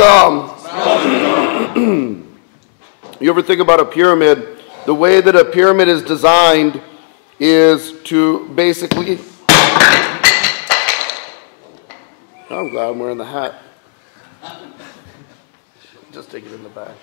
come. you ever think about a pyramid? The way that a pyramid is designed is to basically. I'm glad I'm wearing the hat. Just take it in the back.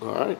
All right.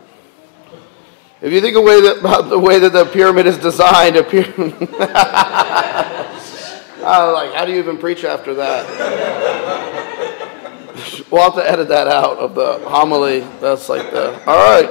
If you think about the way that the pyramid is designed, a pyramid. like, how do you even preach after that? we'll have to edit that out of the homily. That's like the. All right.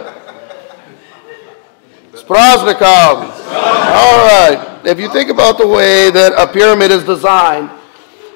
Spraznikov. All right. If you think about the way that a pyramid is designed,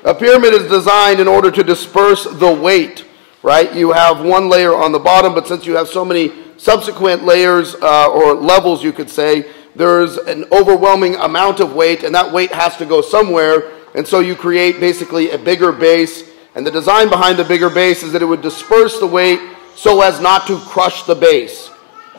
a pyramid is designed in order to disperse the weight, right? You have one layer on the bottom, but since you have so many subsequent layers uh, or levels, you could say, there's an overwhelming amount of weight, and that weight has to go somewhere. And so you create basically a bigger base. And the design behind the bigger base is that it would disperse the weight so as not to crush the base,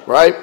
right?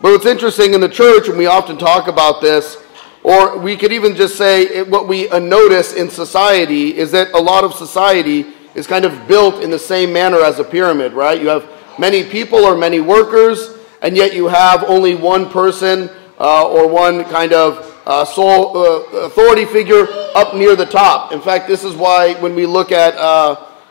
But what's interesting in the church, and we often talk about this, or we could even just say it, what we uh, notice in society is that a lot of society is kind of built in the same manner as a pyramid, right? You have many people or many workers, and yet you have only one person uh, or one kind of uh, sole uh, authority figure up near the top. In fact, this is why when we look at uh,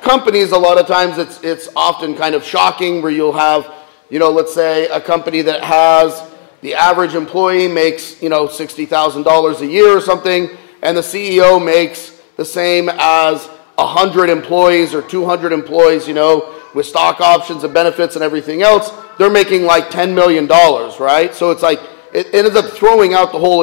companies, a lot of times it's, it's often kind of shocking where you'll have, you know, let's say a company that has the average employee makes, you know, $60,000 a year or something, and the CEO makes the same as 100 employees or 200 employees, you know, with stock options and benefits and everything else, they're making like $10 million, right? So it's like, it, ends up throwing out the whole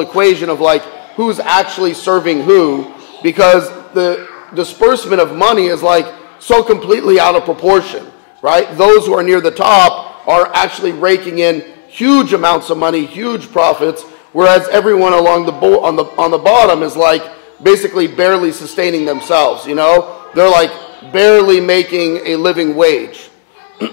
equation of like who's actually serving who because the disbursement of money is like so completely out of proportion, right? Those who are near the top are actually raking in huge amounts of money, huge profits, whereas everyone along the bo- on the on the bottom is like basically barely sustaining themselves. You know, they're like barely making a living wage.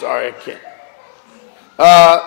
Sorry, I can't. Uh,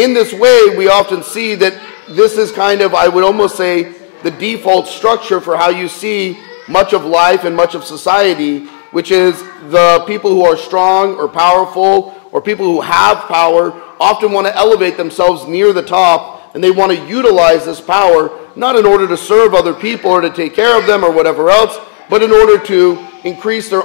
in this way, we often see that this is kind of, I would almost say, the default structure for how you see much of life and much of society, which is the people who are strong or powerful or people who have power often want to elevate themselves near the top and they want to utilize this power not in order to serve other people or to take care of them or whatever else, but in order to increase their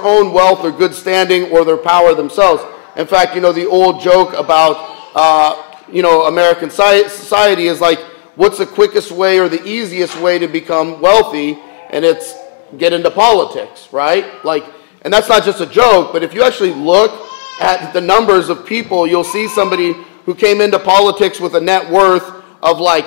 own wealth or good standing or their power themselves. In fact, you know, the old joke about, uh, you know, American society is like, what's the quickest way or the easiest way to become wealthy? And it's get into politics, right? Like, and that's not just a joke, but if you actually look at the numbers of people, you'll see somebody who came into politics with a net worth of like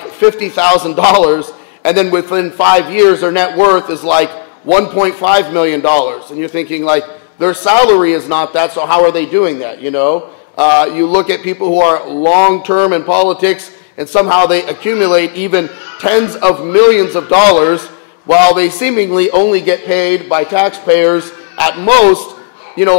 $50,000, and then within five years, their net worth is like $1.5 million. And you're thinking, like, their salary is not that, so how are they doing that, you know? Uh, you look at people who are long term in politics, and somehow they accumulate even tens of millions of dollars while they seemingly only get paid by taxpayers at most you know,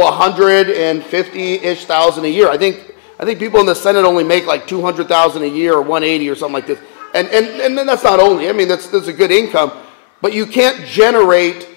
150-ish thousand a year. I think I think people in the Senate only make like 200,000 a year or 180 or something like this. And and and that's not only. I mean, that's that's a good income, but you can't generate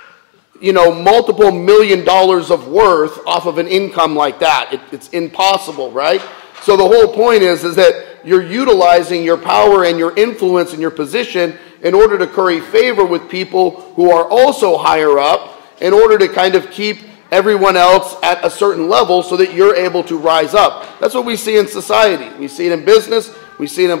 you know, multiple million dollars of worth off of an income like that. It, it's impossible, right? So the whole point is, is that you're utilizing your power and your influence and your position in order to curry favor with people who are also higher up in order to kind of keep everyone else at a certain level so that you're able to rise up. That's what we see in society. We see it in business, we see it in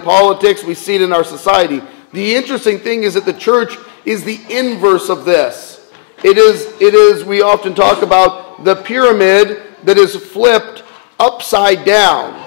politics, we see it in our society. The interesting thing is that the church is the inverse of this. It is, it is, we often talk about the pyramid that is flipped upside down.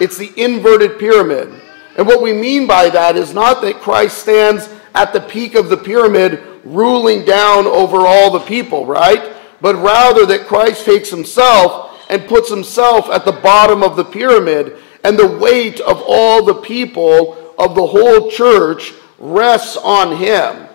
It's the inverted pyramid. And what we mean by that is not that Christ stands at the peak of the pyramid ruling down over all the people, right? but rather that Christ takes himself and puts himself at the bottom of the pyramid, and the weight of all the people of the whole church rests on him.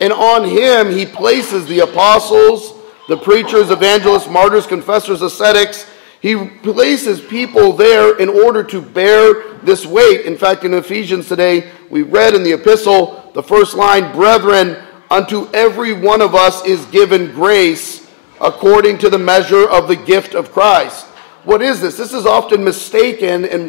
And on him, he places the apostles, the preachers, evangelists, martyrs, confessors, ascetics. He places people there in order to bear this weight. In fact, in Ephesians today, we read in the epistle, the first line, Brethren, unto every one of us is given grace according to the measure of the gift of Christ. What is this? This is often mistaken in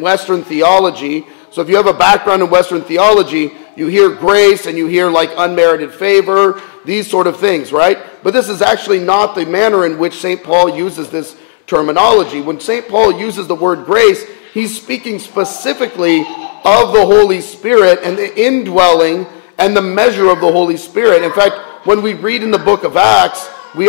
Western theology. So if you have a background in Western theology, you hear grace and you hear like unmerited favor, these sort of things, right? But this is actually not the manner in which St. Paul uses this terminology. When St. Paul uses the word grace, he's speaking specifically of the Holy Spirit and the indwelling and the measure of the Holy Spirit. In fact, when we read in the book of Acts, we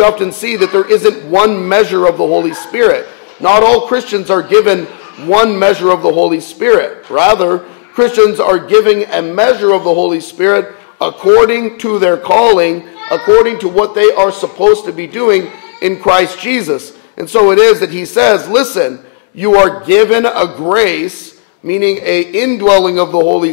often see that there isn't one measure of the Holy Spirit. Not all Christians are given one measure of the Holy Spirit. Rather, Christians are giving a measure of the Holy Spirit according to their calling, according to what they are supposed to be doing in Christ Jesus. And so it is that he says, listen, you are given a grace, meaning a indwelling of the Holy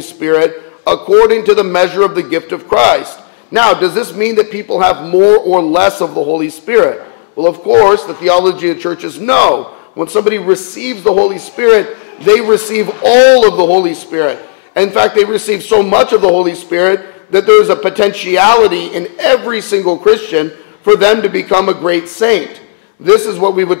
Spirit, according to the measure of the gift of Christ. Now, does this mean that people have more or less of the Holy Spirit? Well, of course, the theology of the church is no. When somebody receives the Holy Spirit, they receive all of the Holy Spirit. In fact, they receive so much of the Holy Spirit that there is a potentiality in every single Christian for them to become a great saint. This is what we would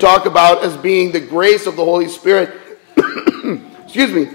talk about as being the grace of the Holy Spirit, excuse me,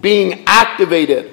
being activated,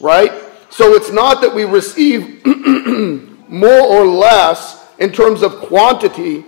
right? So it's not that we receive more or less in terms of quantity.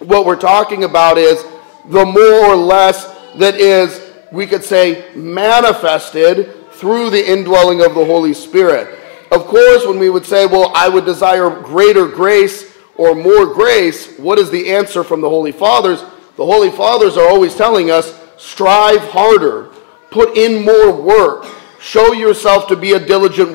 What we're talking about is the more or less that is, we could say, manifested through the indwelling of the Holy Spirit. Of course, when we would say, well, I would desire greater grace or more grace, what is the answer from the Holy Fathers? The Holy Fathers are always telling us strive harder, put in more work, show yourself to be a diligent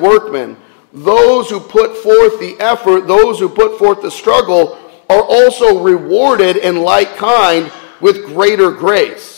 workman. Those who put forth the effort, those who put forth the struggle, are also rewarded in like kind with greater grace.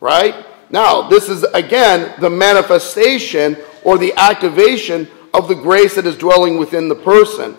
Right? Now, this is again the manifestation or the activation of the grace that is dwelling within the person.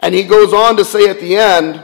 And he goes on to say at the end,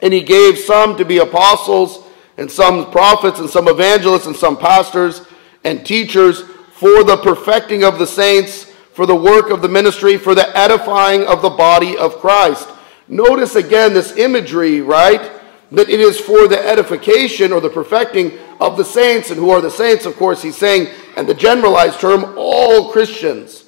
and he gave some to be apostles, and some prophets, and some evangelists, and some pastors and teachers for the perfecting of the saints, for the work of the ministry, for the edifying of the body of Christ. Notice again this imagery, right? That it is for the edification or the perfecting of the saints. And who are the saints? Of course, he's saying, and the generalized term, all Christians,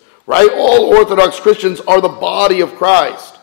right? All Orthodox Christians are the body of Christ.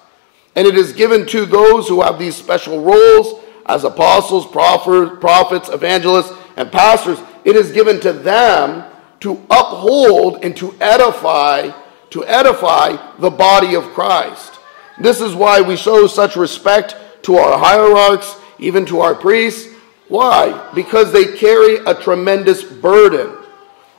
And it is given to those who have these special roles as apostles, prophets, evangelists, and pastors. It is given to them to uphold and to edify, to edify the body of Christ. This is why we show such respect to our hierarchs, even to our priests. Why? Because they carry a tremendous burden.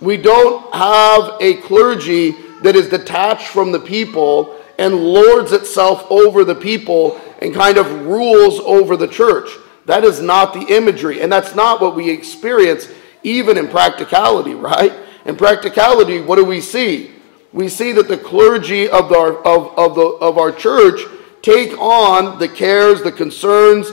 We don't have a clergy that is detached from the people and lords itself over the people and kind of rules over the church. That is not the imagery, and that's not what we experience even in practicality, right? In practicality, what do we see? We see that the clergy of our, of, of, the, of our church take on the cares, the concerns,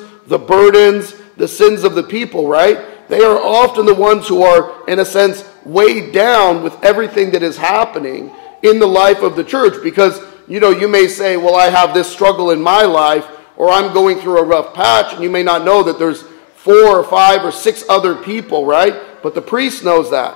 the burdens, the sins of the people, right? They are often the ones who are, in a sense, weighed down with everything that is happening in the life of the church because you know, you may say, well, I have this struggle in my life, or I'm going through a rough patch, and you may not know that there's four or five or six other people, right? But the priest knows that.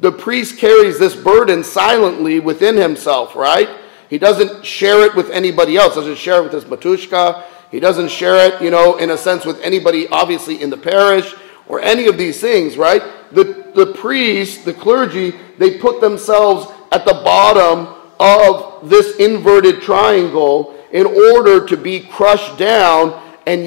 The priest carries this burden silently within himself, right? He doesn't share it with anybody else. Doesn't share it with his matushka. He doesn't share it, you know, in a sense with anybody obviously in the parish or any of these things, right? The, the priest, the clergy, they put themselves at the bottom of this inverted triangle in order to be crushed down, and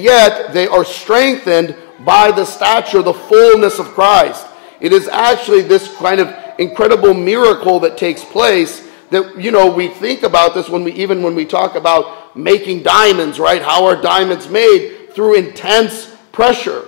yet they are strengthened by the stature, the fullness of Christ. It is actually this kind of incredible miracle that takes place that you know we think about this when we even when we talk about making diamonds, right? How are diamonds made? Through intense pressure.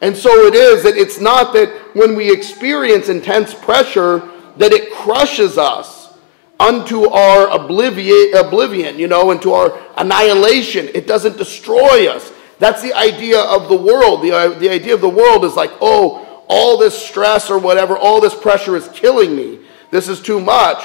And so it is that it's not that when we experience intense pressure that it crushes us unto our oblivion, you know, into our annihilation. It doesn't destroy us. That's the idea of the world. The, uh, the idea of the world is like, oh, all this stress or whatever, all this pressure is killing me. This is too much.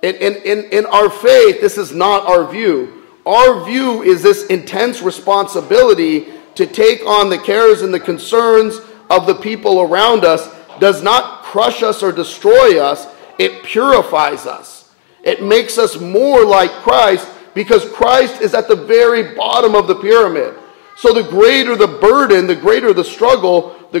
In, in, in our faith, this is not our view. Our view is this intense responsibility to take on the cares and the concerns of the people around us does not crush us or destroy us, it purifies us. It makes us more like Christ because Christ is at the very bottom of the pyramid. So the greater the burden, the greater the struggle, the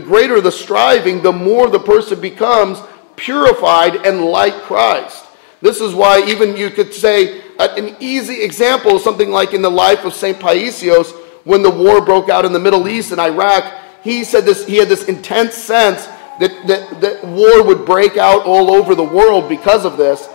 greater the striving, the more the person becomes purified and like Christ. This is why even you could say an easy example, something like in the life of St. Paisios, when the war broke out in the Middle East and Iraq, he said this, he had this intense sense that, that, that war would break out all over the world because of this.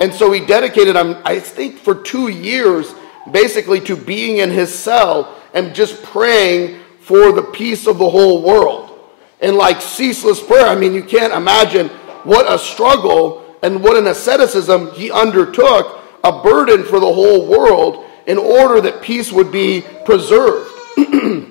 And so he dedicated, um, I think, for two years, basically to being in his cell and just praying for the peace of the whole world. And like ceaseless prayer, I mean, you can't imagine what a struggle and what an asceticism he undertook, a burden for the whole world in order that peace would be preserved.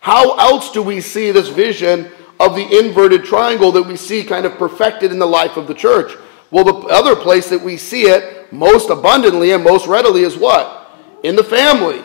How else do we see this vision of the inverted triangle that we see kind of perfected in the life of the church? Well, the other place that we see it most abundantly and most readily is what? In the family.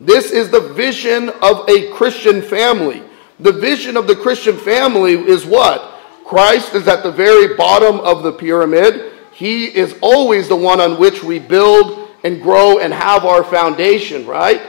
This is the vision of a Christian family. The vision of the Christian family is what? Christ is at the very bottom of the pyramid. He is always the one on which we build and grow and have our foundation, right?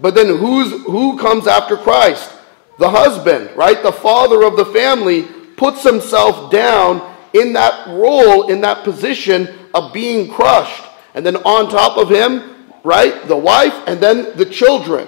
But then who's who comes after Christ? The husband, right? The father of the family puts himself down in that role, in that position of being crushed. And then on top of him, right, the wife, and then the children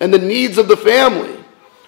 and the needs of the family.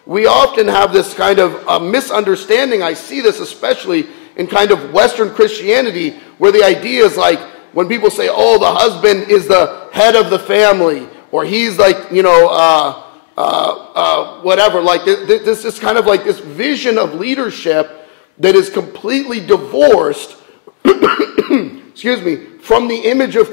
We often have this kind of uh, misunderstanding. I see this especially in kind of Western Christianity, where the idea is like when people say, oh, the husband is the head of the family, or he's like, you know, uh, uh, uh, whatever. Like this, this is kind of like this vision of leadership that is completely divorced, excuse me, from the image of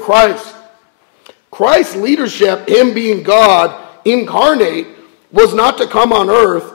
Christ. Christ's leadership, him being God incarnate, was not to come on earth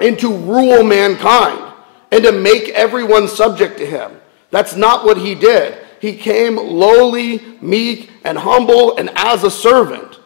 and to rule mankind and to make everyone subject to him. That's not what he did. He came lowly, meek, and humble, and as a servant.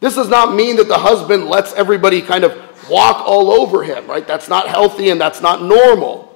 This does not mean that the husband lets everybody kind of walk all over him, right? That's not healthy and that's not normal.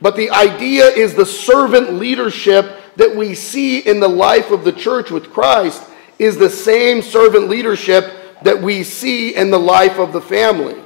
But the idea is the servant leadership that we see in the life of the church with Christ is the same servant leadership that we see in the life of the family.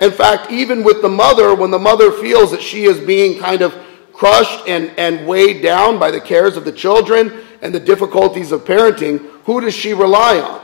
In fact, even with the mother, when the mother feels that she is being kind of crushed and, and weighed down by the cares of the children and the difficulties of parenting, who does she rely on?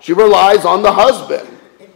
She relies on the husband,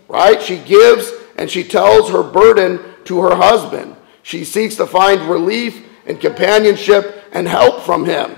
right? She gives and she tells her burden to her husband. She seeks to find relief and companionship and help from him.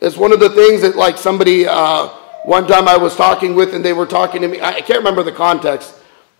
It's one of the things that, like, somebody, uh, one time I was talking with, and they were talking to me. I can't remember the context.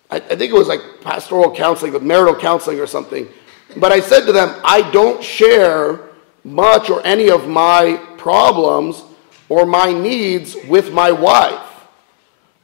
I, I think it was like pastoral counseling, but marital counseling or something. But I said to them, I don't share much or any of my problems or my needs with my wife.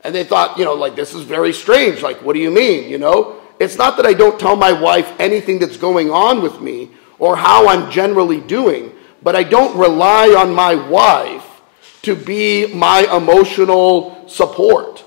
And they thought, you know, like, this is very strange. Like, what do you mean? You know, it's not that I don't tell my wife anything that's going on with me or how I'm generally doing, but I don't rely on my wife to be my emotional support,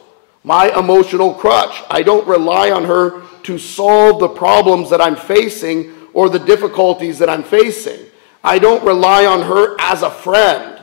my emotional crutch. I don't rely on her to solve the problems that I'm facing or the difficulties that I'm facing. I don't rely on her as a friend.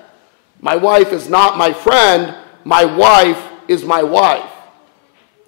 My wife is not my friend, my wife is my wife.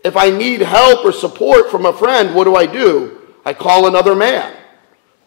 If I need help or support from a friend, what do I do? I call another man,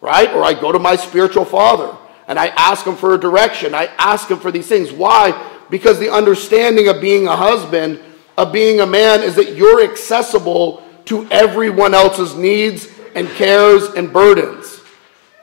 right? Or I go to my spiritual father and I ask him for a direction. I ask him for these things. Why? Because the understanding of being a husband, of being a man, is that you're accessible to everyone else's needs and cares and burdens.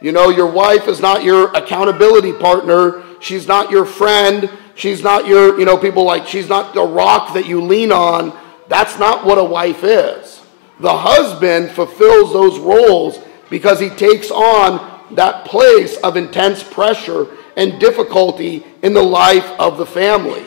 You know, your wife is not your accountability partner. She's not your friend. She's not your, you know, people like, she's not the rock that you lean on. That's not what a wife is. The husband fulfills those roles because he takes on that place of intense pressure and difficulty in the life of the family.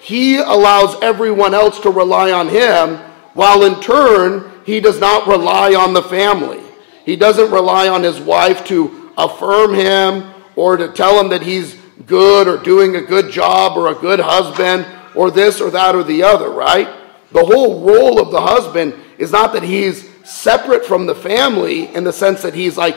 He allows everyone else to rely on him, while in turn, he does not rely on the family. He doesn't rely on his wife to affirm him or to tell him that he's good or doing a good job or a good husband or this or that or the other, right? The whole role of the husband is not that he's separate from the family in the sense that he's like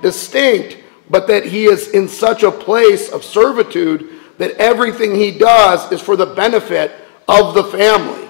distinct, but that he is in such a place of servitude that everything he does is for the benefit of the family.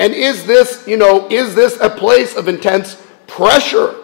And is this, you know, is this a place of intense pressure?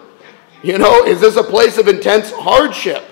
You know, is this a place of intense hardship?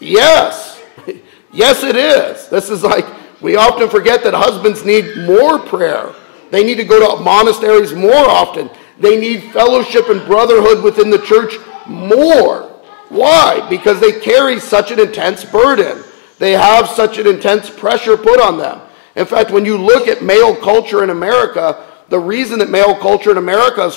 Yes. yes, it is. This is like, we often forget that husbands need more prayer. They need to go to monasteries more often. They need fellowship and brotherhood within the church more. Why? Because they carry such an intense burden. They have such an intense pressure put on them. In fact, when you look at male culture in America, the reason that male culture in America is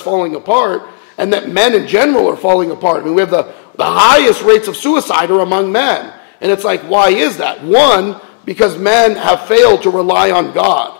falling apart and that men in general are falling apart. I mean, we have the, the highest rates of suicide are among men. And it's like, why is that? One, because men have failed to rely on God.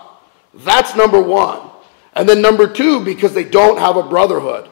That's number one. And then number two, because they don't have a brotherhood.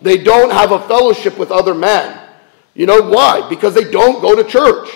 They don't have a fellowship with other men. You know why? Because they don't go to church.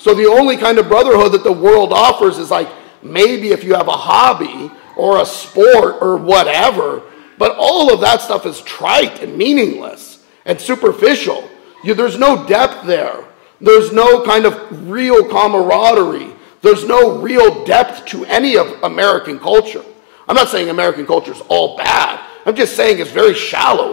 So the only kind of brotherhood that the world offers is like maybe if you have a hobby or a sport or whatever, but all of that stuff is trite and meaningless and superficial. You, there's no depth there. There's no kind of real camaraderie. There's no real depth to any of American culture. I'm not saying American culture is all bad. I'm just saying it's very shallow,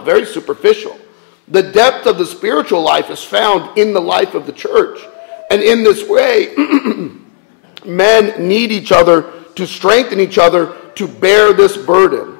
very superficial. The depth of the spiritual life is found in the life of the church. And in this way, men need each other to strengthen each other to bear this burden.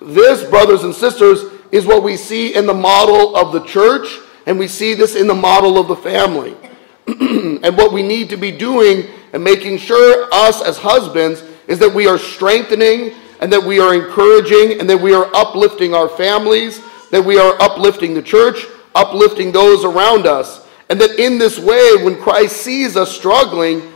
This, brothers and sisters, is what we see in the model of the church, and we see this in the model of the family. and what we need to be doing and making sure, us as husbands, is that we are strengthening and that we are encouraging and that we are uplifting our families, that we are uplifting the church, uplifting those around us. And that in this way, when Christ sees us struggling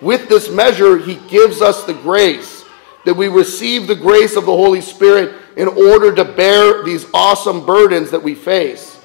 with this measure, he gives us the grace, that we receive the grace of the Holy Spirit in order to bear these awesome burdens that we face.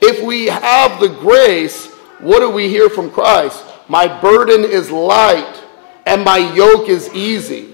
If we have the grace, what do we hear from Christ? My burden is light and my yoke is easy.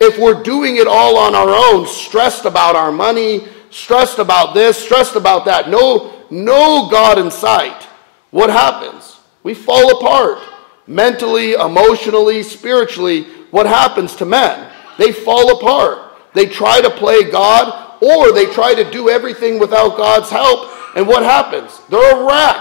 If we're doing it all on our own, stressed about our money, stressed about this, stressed about that, no, no God in sight, what happens? We fall apart. Mentally, emotionally, spiritually, what happens to men? They fall apart. They try to play God or they try to do everything without God's help. And what happens? They're a wreck.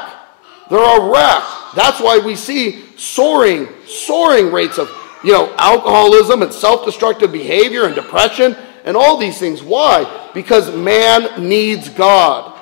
They're a wreck. That's why we see soaring, soaring rates of, you know, alcoholism and self-destructive behavior and depression and all these things. Why? Because man needs God.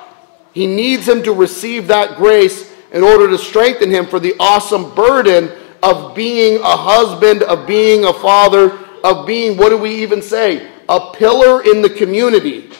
He needs him to receive that grace in order to strengthen him for the awesome burden of being a husband, of being a father, of being, what do we even say? a pillar in the community.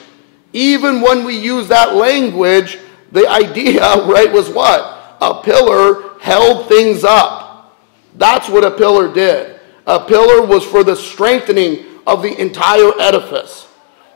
Even when we use that language, the idea, right, was what? A pillar held things up. That's what a pillar did. A pillar was for the strengthening of the entire edifice.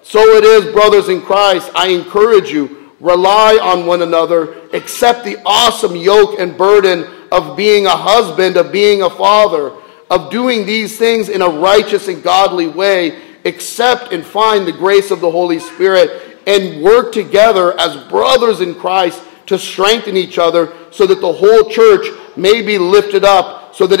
So it is, brothers in Christ, I encourage you, rely on one another, accept the awesome yoke and burden of being a husband, of being a father, of doing these things in a righteous and godly way accept and find the grace of the Holy Spirit and work together as brothers in Christ to strengthen each other so that the whole church may be lifted up so that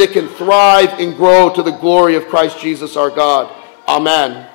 it can thrive and grow to the glory of Christ Jesus our God. Amen.